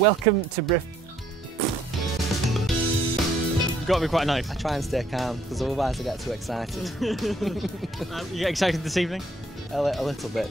Welcome to Brif. Got to be quite nice. I try and stay calm because otherwise I get too excited. Um, you get excited this evening? a, li- a little bit.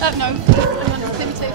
Uh, no, I'm not limited.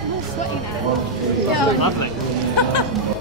I'm all sweaty now. Yeah. Lovely.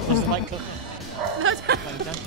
Just like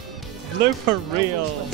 blooper reel.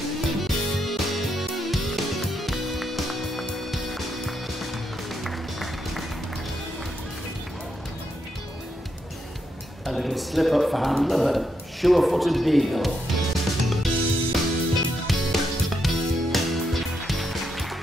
A little slip up for handler, but sure-footed beagle.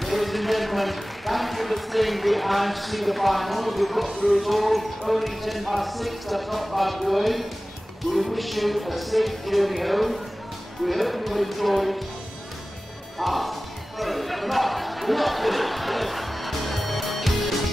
Ladies and gentlemen, thank you for staying behind to see the final. We've got through it all. Only 10 past 6, that's not bad going. We wish you a safe journey home. We hope you enjoyed. Sorry, not, not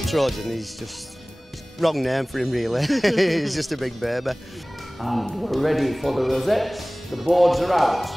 finished. Trojan, he's just wrong name for him really. he's just a big baby. And we're ready for the rosettes. The boards are out.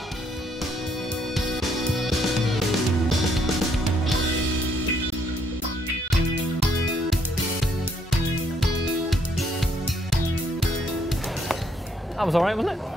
That was all right, wasn't it?